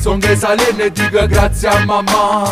Son che Salerno e dico grazie a mamma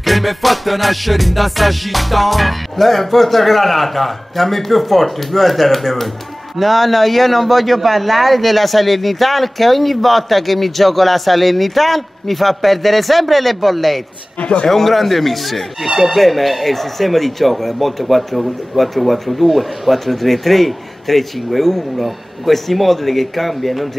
Che mi ha fatto nascere in questa città Lei è forte granata, siamo più forti, due te l'abbiamo detto. No, no, io non voglio parlare della Salernitana perché ogni volta che mi gioco la Salernitana mi fa perdere sempre le bollette. È un grande mister. Il problema è il sistema di gioco, a volte 4-4-2, 4-3-3, 3-5-1, questi moduli che cambiano e non si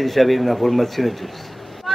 riesce ad avere una formazione giusta.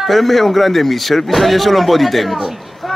Per me è un grande mister, bisogna solo un po' di tempo.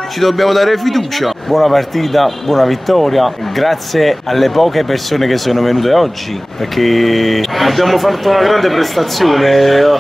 Ci dobbiamo dare fiducia. Buona partita, buona vittoria, grazie alle poche persone che sono venute oggi, perché Abbiamo fatto una grande prestazione, eh,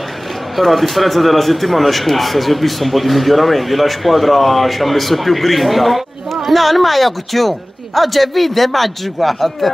però a differenza della settimana scorsa si è visto un po' di miglioramenti, la squadra ci ha messo più grinta. No, non mai ho più. Oggi è vinto e mai ha giocato.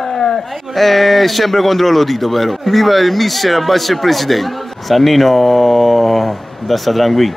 È sempre contro lo Tito però. Viva il mister, abbassa il presidente. Sannino da sta tranquillo,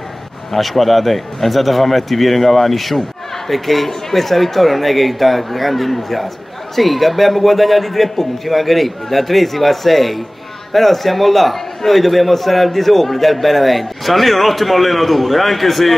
la squadra da te, non state a far mettere i piedi in cavani su. Perché questa vittoria non è che dà grande entusiasmo. Sì, che abbiamo guadagnato i tre punti, ci mancherebbe, da tre si va a sei, però siamo là, noi dobbiamo stare al di sopra del Benevento. Sannino è un ottimo allenatore, anche se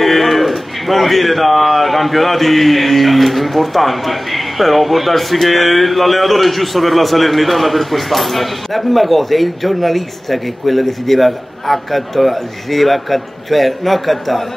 non viene da campionati importanti, però può darsi che l'allenatore è giusto per la Salernitana per quest'anno. La prima cosa è il giornalista che è quello che si deve accattare, si deve accattare, cioè non accattare,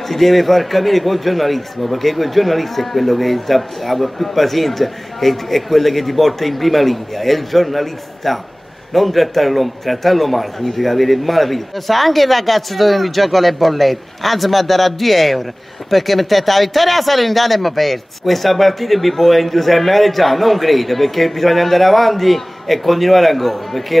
si deve far capire col giornalismo, perché quel giornalista è quello che ha più pazienza, è, è quello che ti porta in prima linea, è il giornalista. Non trattarlo, trattarlo male significa avere male fiducia. Sa anche il ragazzo dove mi gioco le bollette, anzi mi darà 2 euro, perché mettete la vittoria alla Salernitana e mi perso. Questa partita mi può entusiasmare già, non credo, perché bisogna andare avanti e continuare ancora, perché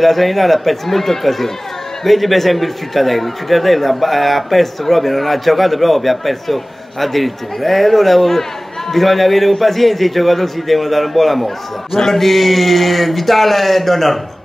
la Salernitana ha perso molte occasioni. Vedi per esempio il Cittadello, il Cittadello ha, perso proprio, non ha giocato proprio, ha perso addirittura. E allora oh, bisogna avere pazienza e i giocatori si devono dare una buona mossa. Quello di Vitale Donnarumma.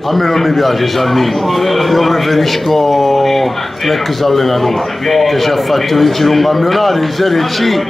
A me non mi piace Sannino, io preferisco l'ex allenatore che ci ha fatto vincere un campionato di Serie C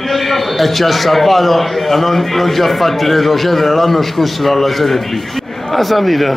e ci ha salvato e non, non ci ha fatto retrocedere l'anno scorso dalla Serie B. La Sannino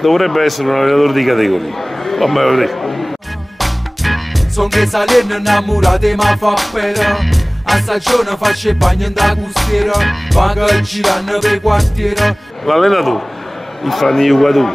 dovrebbe essere un allenatore di categoria, vabbè vedremo. Son che Salerno innamorate ma fa pena A stagione faccio il bagno in da costiera Paga il girano per quartiere L'allenatore, fanno i giocatori,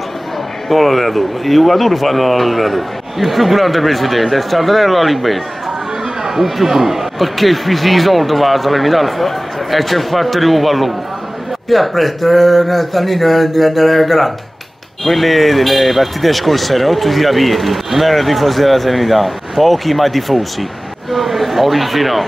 non l'allenatore, i giocatori fanno l'allenatore. Il più grande presidente è stato Nella Liberta, un più grande, perché spesi i soldi va alla Salernitana e ci ha fatto il pallone. Più a presto, Sannino diventa grande. Quelle delle partite scorse erano tutti tirapiedi, non erano tifosi della Serenità, pochi ma tifosi. Originale.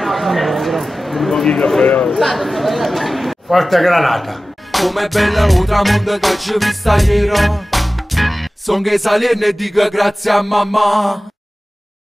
Forte granata. Com'è bella un tramonto che ci vista ieri. Son che Salerno e dico grazie a mamma